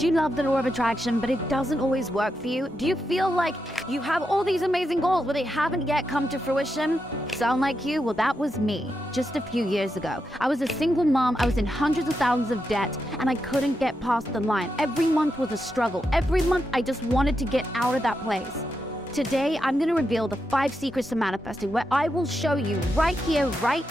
Do you love the law of attraction, but it doesn't always work for you? Do you feel like you have all these amazing goals, but they haven't yet come to fruition? Sound like you? Well, that was me just a few years ago. I was a single mom, I was in hundreds of thousands of debt, and I couldn't get past the line. Every month was a struggle. Every month, I just wanted to get out of that place. Today, I'm going to reveal the five secrets to manifesting, where I will show you right here, right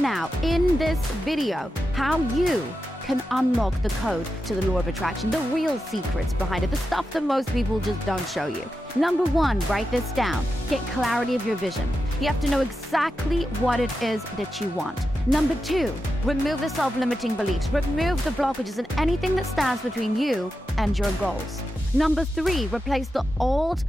now, in this video, how you can unlock the code to the law of attraction, the real secrets behind it, the stuff that most people just don't show you. Number one, write this down. Get clarity of your vision. You have to know exactly what it is that you want. Number two, remove the self limiting beliefs, remove the blockages and anything that stands between you and your goals. Number three, replace the old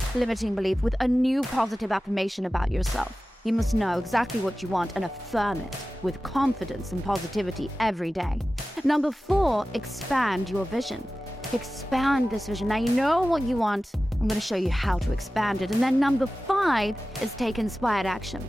limiting belief with a new positive affirmation about yourself. You must know exactly what you want and affirm it with confidence and positivity every day. Number four, expand your vision. Expand this vision. Now you know what you want. I'm going to show you how to expand it. And then number five is take inspired action.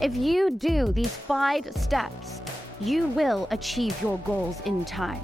If you do these five steps, you will achieve your goals in time.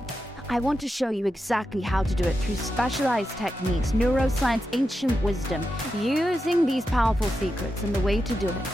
I want to show you exactly how to do it through specialized techniques, neuroscience, ancient wisdom, using these powerful secrets, and the way to do it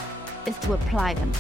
is to apply them